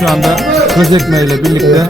Şu anda köz ekmeğiyle birlikte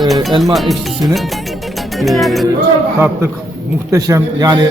e, elma ekşisini e, tattık. Muhteşem yani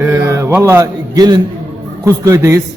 e, valla gelin Kuzköy'deyiz.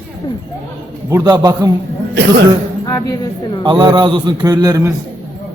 Burada bakım sıkı. Allah razı olsun köylülerimiz,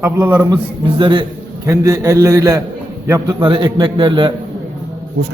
ablalarımız bizleri kendi elleriyle yaptıkları ekmeklerle,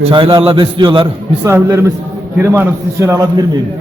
çaylarla besliyorlar. Misafirlerimiz Kerim Hanım sizi şöyle alabilir miyim?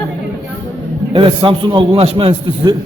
Evet Samsun Olgunlaşma Enstitüsü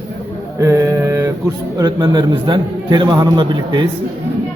eee kurs öğretmenlerimizden Kerime Hanım'la birlikteyiz.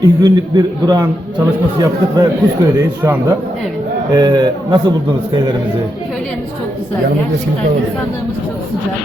İlk günlük bir durağan çalışması yaptık ve Kuzköy'deyiz şu anda. Evet. Eee nasıl buldunuz köylerimizi? Köylerimiz çok güzel. Gerçekten insanlarımız çok sıcak.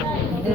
Ee,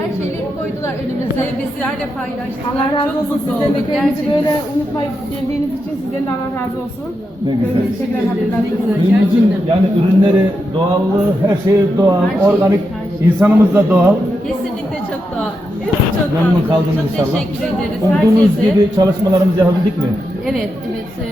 her şeyleri koydular önümüze. Bizlerle paylaştılar. Allah razı olsun mutlu sizden de olduk köyümüzü gerçekten. böyle unutmayıp geldiğiniz için sizden de Allah razı olsun. Ne güzel. Köyümüzü tekrar hatırlattınız. Köyümüzün yani ürünleri, doğallığı, her şey doğal, Her şey, organik. her şey. İnsanımız da doğal. Kesinlikle çok doğal. Hepsi çok Memnun kaldınız Çok inşallah. teşekkür ederiz. Umduğunuz Herkese. gibi çalışmalarımızı yapabildik mi? Evet, evet. Ee,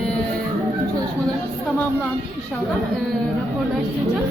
bütün çalışmalarımız tamamlandı. İnşallah e, raporlaştıracağız.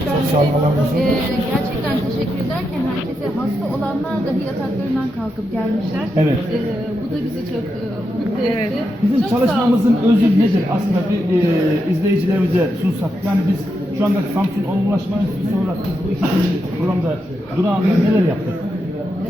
Ee, gerçekten teşekkür ederken herkese hasta olanlar dahi yataklarından kalkıp gelmişler. Evet. Ee, bu da bizi çok e, mutlu etti. Bizim Çok sağ çalışmamızın özü nedir? Aslında bir e, izleyicilerimize sunsak. Yani biz şu anda Samsun Olgunlaşma Enstitüsü olarak biz bu iki günlük programda durağında neler yaptık?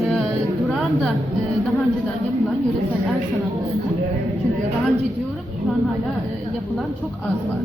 Ee, Durağan da e, daha önceden yapılan yöresel el sanatlarını çünkü daha önce diyorum şu an hala e, yapılan çok az var.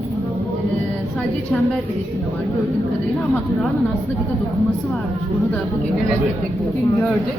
Ee, sadece çember üretimi var gördüğüm kadarıyla ama Durağan'ın aslında bir de dokunması varmış. Bunu da bugün keşfettik, bugün gördük.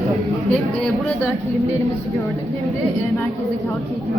Hem e, burada kilimlerimizi gördük hem de e, merkezdeki halk eğitim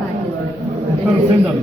de al.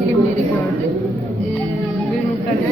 kilimleri gördük. Ee,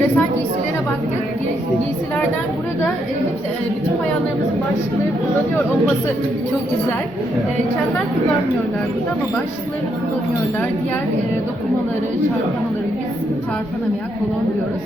yöresel giysilere baktık. Giy- Giysilerden burada e, hep- e, bütün bayanlarımızın başlıkları kullanıyor olması çok güzel. E, çember kullanmıyorlar burada ama başlıklarını kullanıyorlar. Diğer e, dokumaları, çarpanaları biz çarpana veya kolon diyoruz.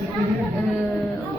E,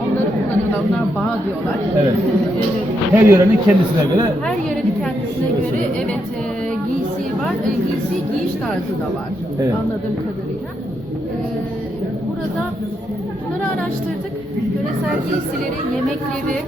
onları kullanıyorlar. Onlar bağ diyorlar. Evet. Evet. Her yörenin kendisine göre Her yörenin kendisine göre evet e, giysi var. E, giysi giyiş tarzı da var Evet. anladığım kadarıyla. E, burada bunları araştırdık. Yöresel giysileri, yemekleri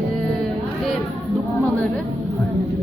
e, ve dokumaları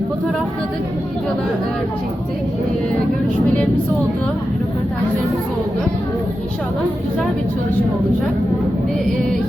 fotoğrafladık, videolar e, çektik. E, görüşmelerimiz oldu, röportajlarımız oldu. İnşallah güzel bir çalışma olacak. Ve e,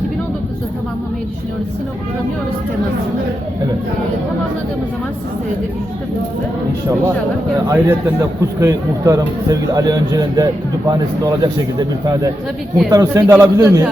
2019'da tamamlamayı düşünüyoruz. Sinop uğramıyoruz temasını. Evet. E, tamamladığımız zaman sizlere de birlikte burada İnşallah. inşallah E, görüşürüz. ayrıca de Kuzköy muhtarım sevgili Ali Öncelen de kütüphanesinde olacak şekilde bir tane de Tabii ki, muhtarım tabii sen ki de alabilir miyim?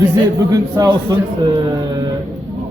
Bizi de bugün sağ olsun e,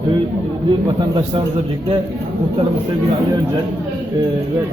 köylü vatandaşlarımızla birlikte muhtarımız sevgili Ali Öncel e, ve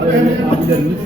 abilerimiz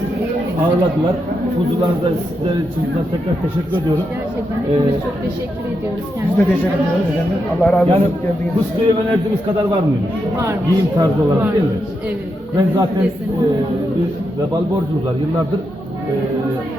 ağırladılar. Huzurlarınızda sizler için ben tekrar teşekkür ediyorum. Gerçekten E, hepimiz çok teşekkür ediyoruz Biz kendisine. de teşekkür ediyoruz efendim. Allah razı yani olsun. Geldiğiniz için. Kuzköy'e önerdiğimiz kadar var mıymış? Var. Giyim tarzı olarak değil mi? Evet. Ben zaten Kesinlikle. e, bir vebal borcumuz var. Yıllardır e,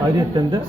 ayrıyetten de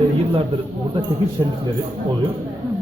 e, yıllardır burada tekil şenlikleri oluyor.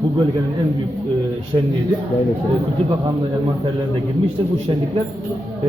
Bu bölgenin en büyük e, şenliğiydi. E, Kültür Bakanlığı envanterlerine girmiştir bu şenlikler. E,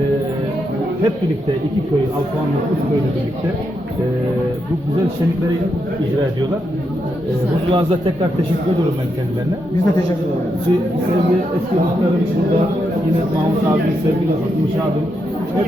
hep birlikte iki köy, Altıhanlı, Kuzköy'le birlikte e, bu güzel şenlikleri icra ediyorlar. E, huzurlarınıza tekrar teşekkür ediyorum ben kendilerine. Biz de teşekkür ederiz. Şey, sevgili eski muhtarım burada yine Mahmut abi, sevgili Fatmış abim hep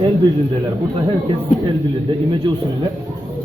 e, el birliğindeler. Burada herkes bir el birliğinde, imece usulüyle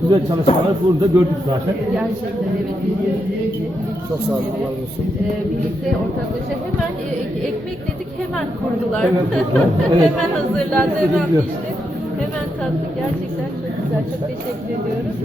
güzel çalışmalar burada gördük zaten. Gerçekten evet. Çok sağ olun. Allah razı olsun. Ee, birlikte ortaklaşa hemen e, ek- ekmek dedik hemen kurdular. Hemen kurdular, evet. hemen hazırlandı, hemen pişti. Hemen tattık. Gerçekten çok güzel. Çok teşekkür ediyoruz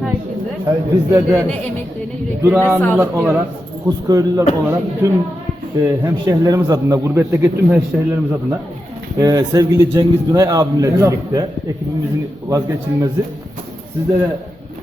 herkese. Bizler de Ellerine, emeklerine, yüreklerine sağlık olarak, diyoruz. Kuzköylüler olarak tüm e, hemşehrilerimiz adına, gurbetteki tüm hemşehrilerimiz adına e, sevgili Cengiz Günay abimle birlikte ekibimizin vazgeçilmezi sizlere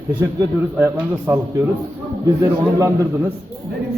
teşekkür ediyoruz. Ayaklarınıza sağlık diyoruz. Bizleri onurlandırdınız.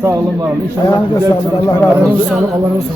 Sağ olun, var olun. İnşallah Ayağınıza güzel sağlık. Allah çalışmalar razı olsun. Allah razı olsun.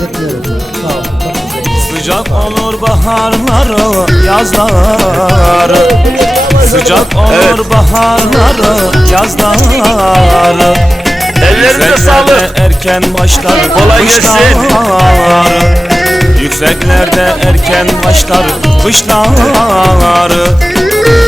Bekliyoruz. Sağ olun. Sıcak olur baharları, yazları. Sıcak olur baharları, yazları. Ellerinize sağlık. Erken başlar Kolay gelsin. Yükseklerde erken başlar kışları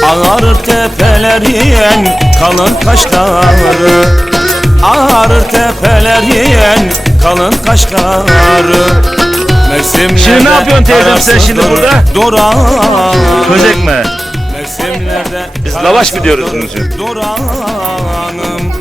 Ağarır tepelerin kalın kaşları Ağarır tepelerin kalın kaşları Mevsimlerde Şimdi ne yapıyorsun teyzem sen şimdi burada? Durağanım Közek mi? Mevsimlerde Biz lavaş mı diyoruz bunun için? Durağanım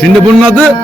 Şimdi bunun adı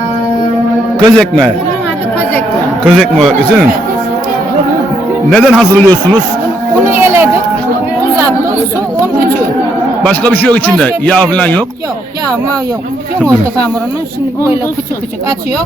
köz ekmeği. Bunun adı kozekli. Köz ekmeği değil mi? Neden hazırlıyorsunuz? Bunu eledik, uzattık, su, un üçü. Başka bir şey yok içinde. Yağ falan yok. Yok, yağ ma yok. Yumurta hamurunu şimdi böyle küçük küçük açıyor.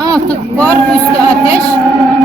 Altı kor, üstü ateş.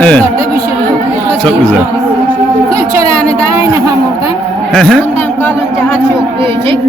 Evet. Orada pişiriyor. Çok güzel. Külçelerini de aynı hamurdan. Hı hı. Bundan kalınca açıyor, büyüyecek.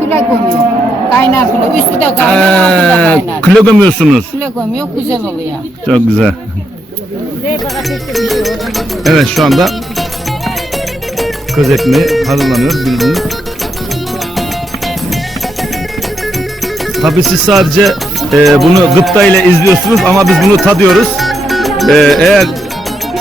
Küle gömüyor. Kaynar küle. Üstü de kaynar, altı da Ee, kaynar. kilo gömüyorsunuz. Küle gömüyor, güzel oluyor. Çok güzel. Evet şu anda köz ekmeği hazırlanıyor bildiğiniz. Tabii siz sadece e, bunu gıpta ile izliyorsunuz ama biz bunu tadıyoruz. E, eğer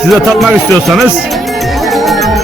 size tatmak istiyorsanız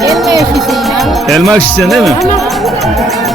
Elma eşisiyle. elma şişesi değil mi?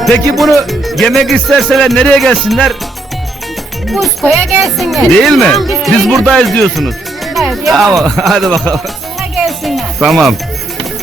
Peki bunu yemek isterseler nereye gelsinler? Kuzko'ya gelsinler. Değil mi? Biz buradayız diyorsunuz. Evet, Tamam hadi bakalım. Gelsinler. Tamam.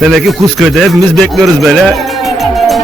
Demek ki Kuzköy'de hepimiz bekliyoruz böyle.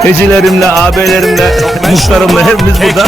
Ecilerimle, ağabeylerimle, muhtarımla hepimiz burada.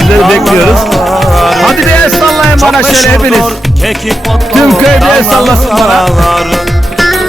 Sizleri bekliyoruz. Hadi bir el sallayın bana şöyle hepiniz. Tüm köy bir el sallasın bana.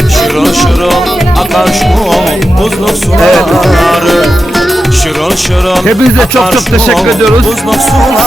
Şırıl şırıl akar şu buzluk suları Şırıl şırıl Hepinize çok çok teşekkür ediyoruz.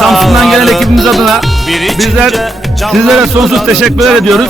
Samsun'dan gelen ekibimiz adına bizler sizlere sonsuz teşekkürler ediyoruz.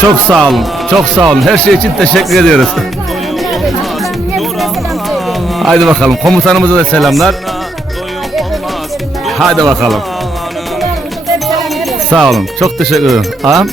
Çok sağ olun. Çok sağ olun. Her şey için teşekkür ediyoruz. Haydi bakalım. Komutanımıza da selamlar. Haydi bakalım. Sağ olun. Çok teşekkür ederim. Ağam.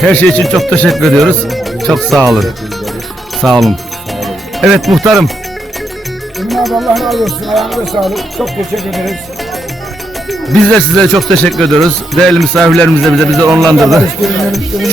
Her şey için çok teşekkür ediyoruz. Çok sağ olun. Sağ olun. Evet muhtarım. Abi Allah razı olsun. Ayağınıza sağlık. Çok teşekkür ederiz. Biz de sizlere çok teşekkür ediyoruz. Değerli misafirlerimiz de bize bizi onlandırdı.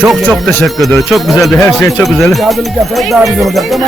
Çok çok teşekkür ediyoruz. Çok güzeldi. Her şey çok güzeldi. Yardımcı yaparız daha güzel olacak ama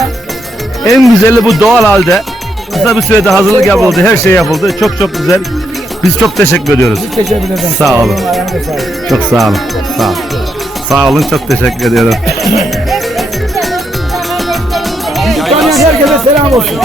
En güzeli bu doğal halde. Kısa bir sürede hazırlık yapıldı. Her şey yapıldı. Çok çok güzel. Biz çok teşekkür ediyoruz. teşekkür ederim. Sağ olun. Ayağınıza sağlık. Çok sağ olun. Sağ olun. Sağ olun. Çok teşekkür ediyorum. Tanıyan herkese selam olsun.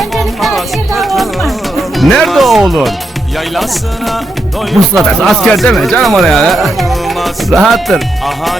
Nerede oğlun? Yaylasına Mustafa asker deme canım oraya. ya. Rahattır.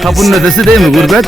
Kapının ötesi değil mi gurbet?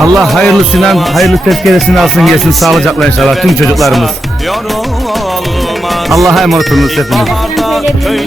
Allah hayırlı Sinan, hayırlı tezkeresini alsın gelsin sağlıcakla inşallah tüm çocuklarımız. Allah'a emanet olunuz hepiniz.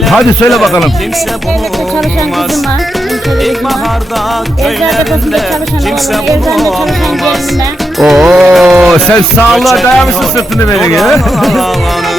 Hadi söyle bakalım. Çalışan kızım var. İlkbaharda köylerinde kimse bulunmaz. Oo sen sağlığa dayamışsın sırtını beni ya.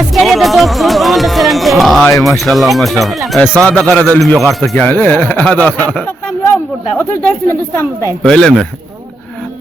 Askeriye de doktor. Onu da söyle. Ay maşallah maşallah. Ee, sağda karada ölüm yok artık yani değil mi? Hadi bakalım. Toplam yoğun burada. 34 senedir İstanbul'dayım. Öyle mi?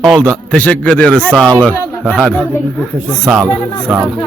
Oldu. Teşekkür ediyoruz. Sağ olun. Hadi. Sağ olun. Sağ olun.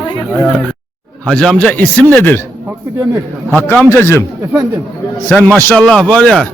Hacı amca isim nedir? Hakkı Demir. Hakkı amcacığım. Efendim. Sen maşallah var ya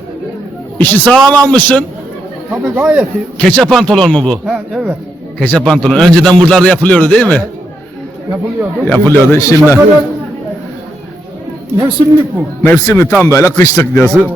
işi sağlam almışsın. Tabii gayet iyi. Keçe pantolon mu bu? Ha, evet. Keçe pantolon. Önceden buralarda yapılıyordu değil mi? Yapılıyordu. Yapılıyordu, şimdi- Kışa kadar Mevsimlik bu. Mevsimi tam böyle kışlık diyorsun.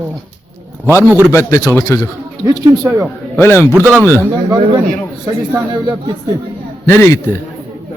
Var mı gurbette çoluk çocuk? Hiç kimse yok. Öyle mi? Buradalar mı? Ondan garibenim. 8 tane evlat gitti. Nereye gitti?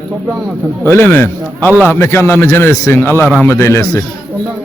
Toprağın altında. Öyle mi? Allah mekanlarını cennet etsin. Allah rahmet eylesin. Ondan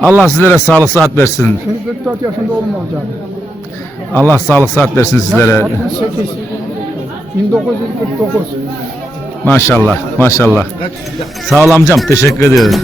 Allah sizlere sağlık sıhhat versin. şimdi 44 yaşında oğlum olacak. Allah sağlık sıhhat versin sizlere. 68. 1949. Maşallah, maşallah. Sağ ol amcam, teşekkür ediyorum.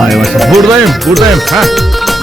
Ay maşallah. Buradayım, buradayım. Ha.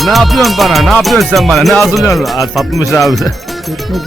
Ne yapıyorsun bana? Ne yapıyorsun sen bana? Ne hazırlıyorsun? Aa, Tatlımış abi.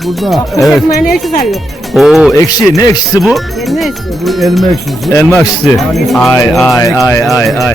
Burada. Evet. Ekmeğini ekşi sarıyor. Oo, ekşi. Ne ekşisi bu? Elma ekşi. Bu elma ekşisi. Elma ekşisi. Ay ay ay ay ay.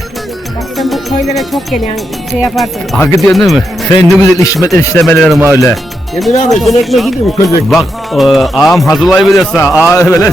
Bak köylere çok gelen şey yaparsın. Hak ediyorsun değil mi? Sen ne güzel işmet işlemelerim öyle. Emin abi sen ekmek yedin mi köz Bak e, ağam hazırlayabilirsin. Ağa böyle.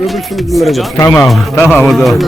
Öbürsünü tamam. Tamam o zaman.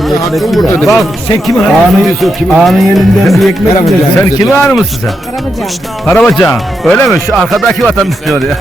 Bak sen hanımısın? Kimin? Ağanın elinden bir ekmek yiyeceksin. Sen kimin hanımısın sen? Karabacan. Karabacan. Öyle mi? Şu arkadaki vatandaş diyor ya.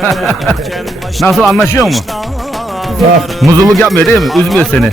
Nasıl anlaşıyor mu? Muzuluk yapmıyor değil mi? Üzmüyor seni.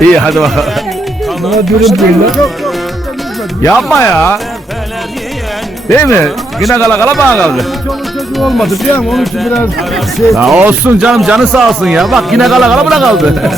İyi hadi bakalım. Bana dürüm değil lan. Yapma ya. Değil mi? Yine kala kala bana kaldı. Çocuğu olmadı biliyor musun? Onun için biraz şey. Ya olsun canım canı sağ olsun ya. Bak yine kala kala buna kaldı.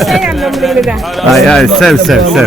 ay ay sev sev sev.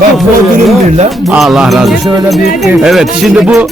Bak bu dürüm değil lan. Allah razı olsun. Şöyle bir ekmek. Evet şimdi bu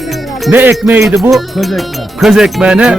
ne ekmeğiydi bu? Köz ekmek. Köz ekmeğine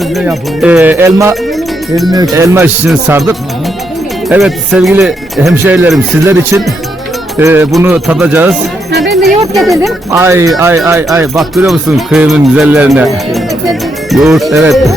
e, elma Elime ekmek. elma şişini sardık. Evet sevgili hemşehrilerim sizler için e, bunu tadacağız. De yoğurt getirdim. Ay ay ay ay bak görüyor musun kıyımın güzellerine. Yoğurt evet.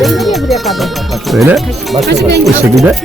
Böyle bu şekilde.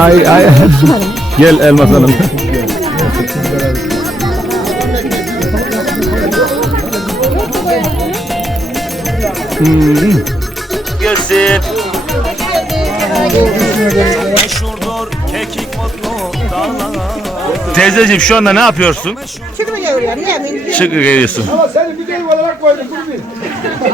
Ay ay. Gel Elmas Hanım. Gelsin mutlu dağlar Teyzeciğim şu anda ne yapıyorsun? Şık geliyorsun. Ama seni video olarak koydum. Bunu bil.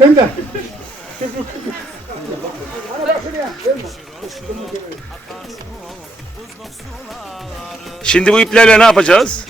Ben de. Şimdi bu iplerle ne yapacağız?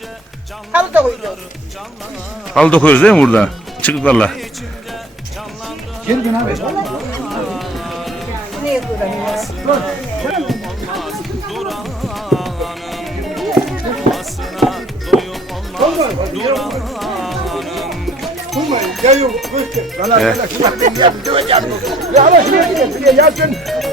Halı da koyuyoruz. Halı da koyuyoruz değil mi burada? Çıkıklarla. Ya yok. Bana ya Allah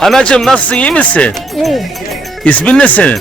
Anacığım nasılsın iyi misin? İyi. İsmin ne senin?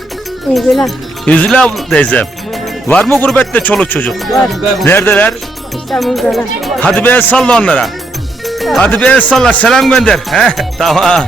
Yüzüle abla teyzem. Var mı gurbette çoluk çocuk? Var. Neredeler? İstanbul'da. Hadi bir el salla onlara. Hadi bir el salla selam gönder. He tamam.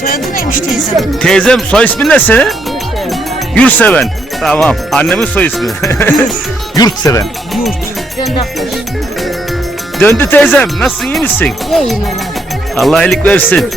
Soyadı neymiş teyzem? Teyzem soy ismin ne senin? Yurtseven. Tamam. Annemin soy ismi. Yurtseven. Döndü teyzem. Nasılsın iyi misin? İyiyim Allah iyilik versin.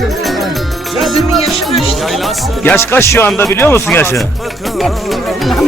Yaş kaç şu anda biliyor musun yaşını?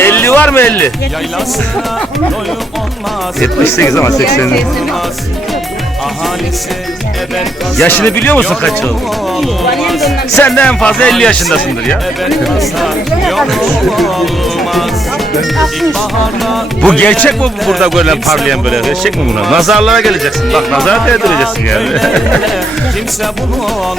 50 var mı 50? Yaylasına doyum olmaz 78 ama 80. Yaşını biliyor musun kaç yıl? Sen de en fazla 50 yaşındasındır ya. Yok Bu gerçek mi bu burada görülen parlayan böyle? Gerçek mi buna? Nazarlara geleceksin. Bak nazar değdireceksin yani.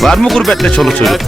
Var mı gurbette çoluk çocuk?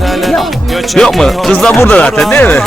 Göç Yok mu? Kız da burada zaten değil mi?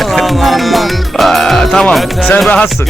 Aa, tamam. Sen rahatsın.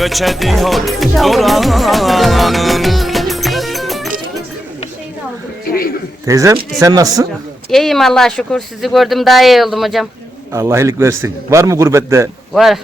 Teyzem sen nasılsın? İyiyim Allah'a şükür. Sizi gördüm daha iyi oldum hocam. Allah iyilik versin. Var mı gurbette? Var.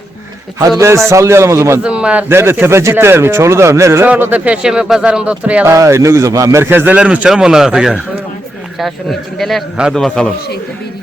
Üç Hadi oğlum var, sallayalım o zaman. Kızım var. Nerede? Herkese Tepecikler selam mi? Çorlu'da mı? Nerede? Çorlu'da Perşembe pazarında oturuyorlar. Ay ne güzel. Ha, merkezdelermiş canım onlar artık ya. Buyurun. Çarşının içindeler. Hadi bakalım.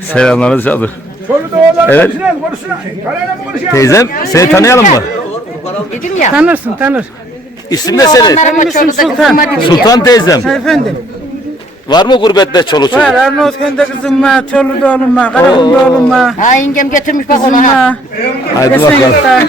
Selamlarınızı oğlan Evet. Teyzem seni tanıyalım mı? Dedim ya. Tanırsın tanır. İsim ne senin? Oğlanlarıma Çorlu'da kızım var dedim ya. Sultan teyzem. Efendim. Var mı gurbette çoluk çocuk? Var Arnavutköy'de kızım var. Çorlu'da oğlum var. Karabük'te oğlum var. Ha yengem getirmiş bak Kızım ha. var. Hadi bakalım.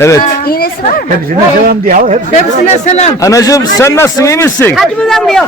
Evet. İğnesi var mı? Hepsine selam diye al. Hepsine. Hepsine selam. Anacığım sen nasılsın iyi misin? Hacımı vermiyor.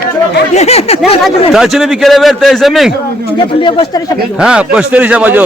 ne hacımı? Tacını bir kere ver teyzemin. Getirmiyor göstereceğim. Ha göstereceğim hacı.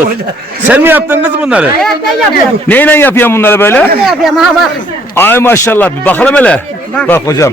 Sen mi yaptın kız bunları? Evet ben yapıyorum. Neyle yapıyorsun bunları böyle? Ne yapıyorum ha bak. Ay maşallah bir bakalım hele. Bak hocam.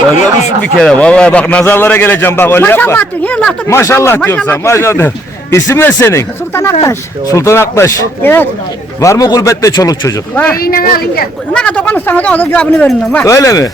Görüyor musun bir kere? Vallahi bak nazarlara geleceğim bak öyle yapma. Maşallah diyorsun. Allah da Maşallah diyorum sen maşallah. İsim ne senin? Sultan Aktaş. Sultan Akbaş. Evet. Var mı gurbette çoluk çocuk? Var. İğnen alın gel. Ne kadar konuşsanız da olur cevabını veririm. Var. Öyle mi?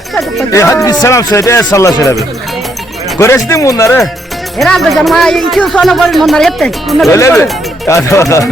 E hadi bir selam söyle bir el salla söyle bir. Göresin mi bunları? Herhalde canım ha iki yıl sonra görürüm onları hepten. Bunları Öyle mi? görürüm. Hadi bakalım.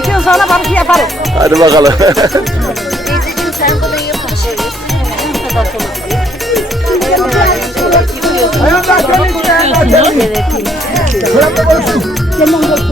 İki yıl sonra barışı yaparız. hadi bakalım.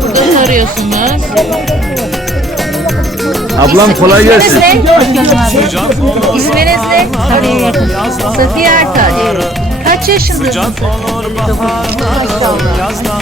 Burada arıyorsunuz. Ablam kolay gelsin. İsminiz ne? Safiye Ertal. Kaç yaşındasın? Sıcak olur baharda yazda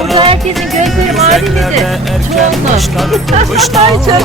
Burada herkesin gözleri mavi dedi. Erken başlar kışta Yüksek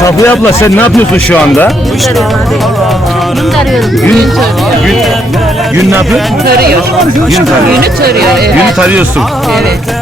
Safiye abla sen ne yapıyorsun şu anda? Bunu tarıyorum. Gün, gün, gün ne yapıyorsun? Tarıyor. Gün tarıyor. Günü tarıyor. Evet. Günü tarıyorsun.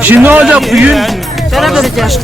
Şimdi ne olacak bu gün? Çorap öreceğiz.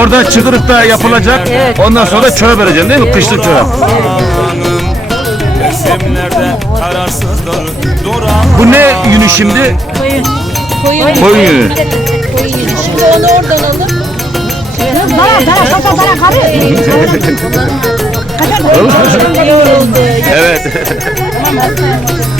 Orada çıtırıkta yapılacak. Ondan sonra da çorap vereceksin değil mi? Kışlık çorap. mevsimlerde kararsızdır duran Bu ne günü şimdi? Koyun. Koyun. Şimdi onu oradan Evet.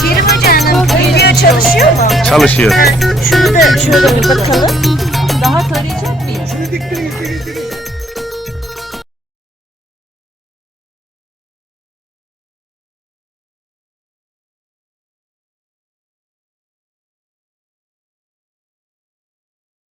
Kerim Hoca Hanım video çalışıyor mu? Çalışıyor. Şunu da şöyle bir bakalım.